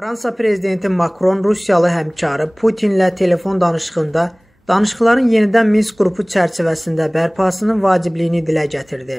Fransa prezidenti Makron Rusiyalı həmkarı Putinlə telefon danışığında danışıqların yenidən Minsk qrupu çərçivəsində bərpasının vacibliyini dilə gətirdi.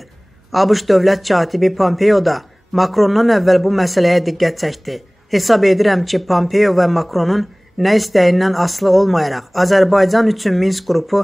ABŞ dövlət katibi Pompeo da Makrondan əvvəl bu məsələyə diqqət çəkdi. Hesab edirəm ki, Pompeo və Makronun nə istəyindən asılı olmayaraq Azərbaycan üçün Minsk qrupu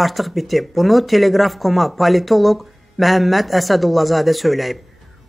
artıq bitib. Bunu Telegraf.com-a politoloq Məhəmməd Əsədullazadə söyləyib.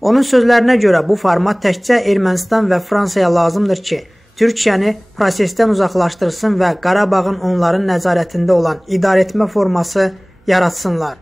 Onun sözlərinə görə bu format təkcə Ermənistan və Fransaya lazımdır ki, Türkiyəni prosesdən uzaqlaşdırsın və Qarabağın onların nəzarətində olan idarəetmə forması yaratsınlar.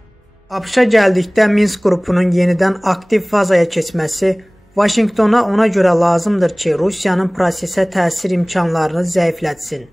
ABŞ-a gəldikdə Minsk qrupunun yenidən aktiv fazaya keçməsi Vaşinqtona ona görə lazımdır ki, Rusiyanın prosesə təsir imkanlarını zəiflətsin.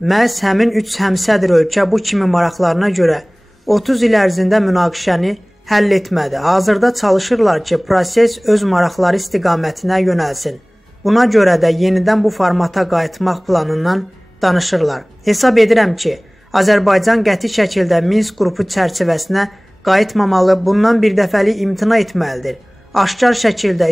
Məhz həmin üç həmsədr ölkə bu kimi maraqlarına görə 30 il ərzində münaqişəni həll etmədi. Hazırda çalışırlar ki, proses öz maraqları istiqamətinə yönəlsin. Buna görə də yenidən bu formata qayıtmaq planından danışırlar. Hesab edirəm ki, Azərbaycan qəti şəkildə Minsk qrupu çərçivəsinə qayıtmamalı, bundan birdəfəlik imtina etməlidir. Aşkar şəkildə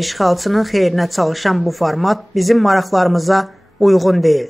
işğalçının xeyrinə çalışan bu format bizim maraqlarımıza uyğun deyil.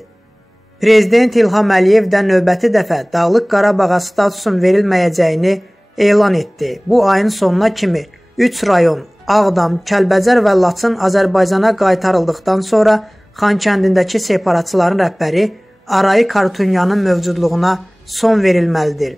Prezident İlham Əliyev də növbəti dəfə Dağlıq Qarabağa statusun verilməyəcəyini elan etdi. Bu ayın sonuna kimi 3 rayon Ağdam, Kəlbəcər və Laçın Azərbaycana qaytarıldıqdan sonra Xankəndindəki separatçıların rəhbəri Arayı Kartunyanın mövcudluğuna son verilməlidir.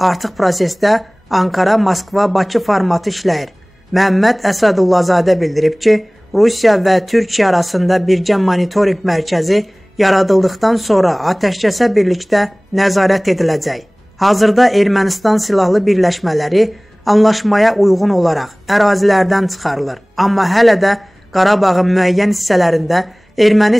Artıq prosesdə Ankara, Moskva, Bakı formatı işləyir. Məhəmməd Əsədullazadə bildirib ki, Rusiya və Türkiyə arasında birgə monitorinq mərkəzi yaradıldıqdan sonra atəşkəsə birlikdə nəzarət ediləcək. Hazırda Ermənistan silahlı birləşmələri anlaşmaya uyğun olaraq ərazilərdən çıxarılır. Amma hələ də Qarabağın müəyyən hissələrində erməni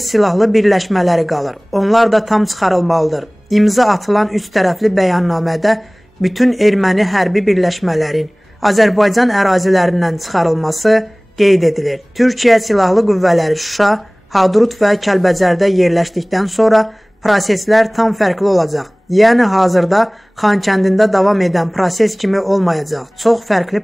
silahlı birləşmələri qalır. Onlar da tam çıxarılmalıdır. İmza atılan üç tərəfli bəyannamədə bütün erməni hərbi birləşmələrin Azərbaycan ərazilərindən çıxarılması qeyd edilir. Türkiyə silahlı qüvvələri Şuşa, Hadrut və Kəlbəcərdə yerləşdikdən sonra proseslər tam fərqli olacaq. Yəni hazırda Xankəndində davam edən proses kimi olmayacaq. Çox fərqli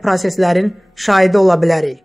proseslərin şahidi ola bilərik.